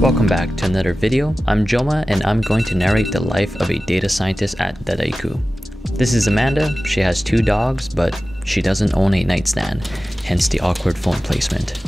Welcome back to another video. I'm Joma and I'm going to narrate the life of a data scientist at Dataiku. This is Amanda. She has two dogs, but she doesn't own a nightstand, hence the awkward phone placement.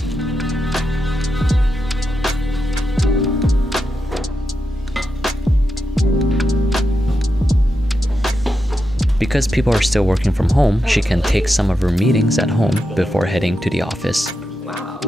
Because people are still working from home, she can take some of her meetings at home before heading to the office. Wow.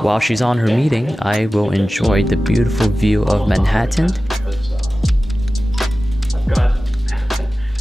While she's on her meeting, I will enjoy the beautiful view of Manhattan.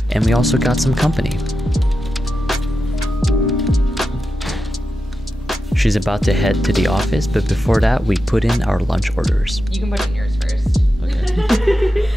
And we also got some company. She's about to head to the office, but before that, we put in our lunch orders. You can put in yours first. Okay.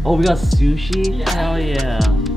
oh, we got sushi? Yeah. Hell yeah.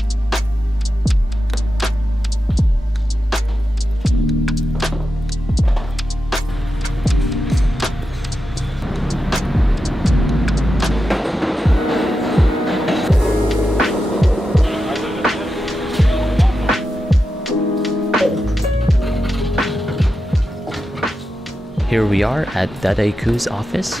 Here we are at Dataiku's office.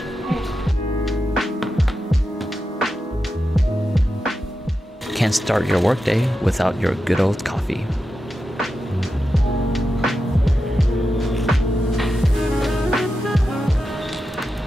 Can't start your workday without your good old coffee.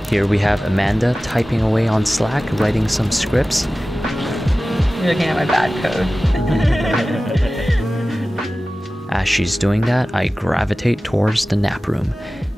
Here we have Amanda typing away on Slack, writing some scripts. You're looking at my bad code. As she's doing that, I gravitate towards the nap room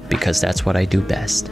because that's what I do best.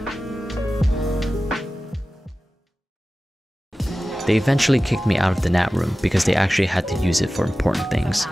They eventually kicked me out of the nap room because they actually had to use it for important things.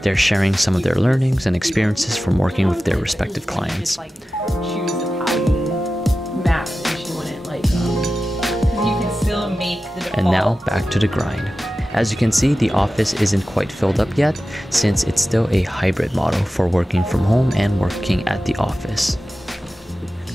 They're sharing some of their learnings and experiences from working with their respective clients. Like choose of how you map and she wouldn't like um, because you can still make the default. And now back to the grind. As you can see, the office isn't quite filled up yet since it's still a hybrid model for working from home and working at the office.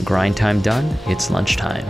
Grind time done, it's lunchtime.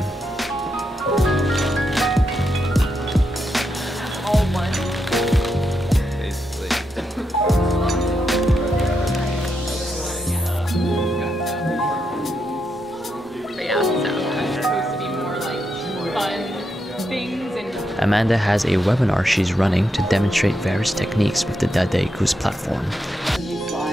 Amanda has a webinar she's running to demonstrate various techniques with the Dataiku's platform.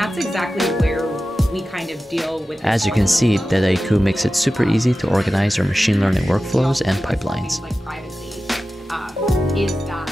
That's exactly where we kind of deal with. As you can see, Dataiku makes it super easy to organize your machine learning workflows and pipelines. Like privacy um, is that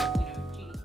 you know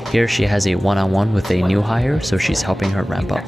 GDPR. Here she has a one-on-one with a new hire, so she's helping her ramp up.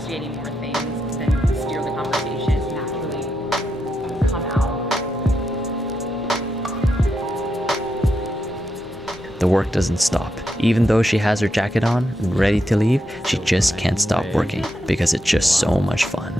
The work doesn't stop. Even though she has her jacket on and ready to leave, she just can't stop working because it's just so much fun.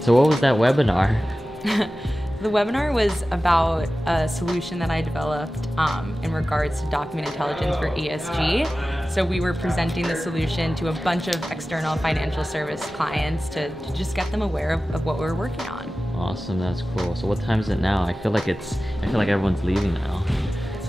So what was that webinar? The webinar was about a solution that I developed um, in regards to document intelligence for ESG. So we were presenting the solution to a bunch of external financial service clients to, to just get them aware of, of what we're working on. Awesome, that's cool. So what time is it now? I feel like it's I feel like everyone's leaving now.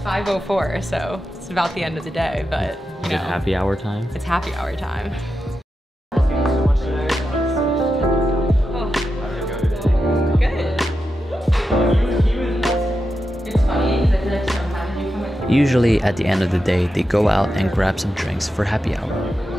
It's 5:04, so it's about the end of the day, but you know, it happy hour time? it's happy hour time. Usually at the end of the day, they go out and grab some drinks for happy hour.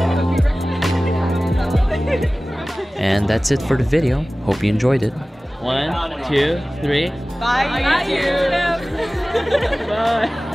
And that's it for the video. Hope you enjoyed it. One, two, three. Bye, YouTube. Bye.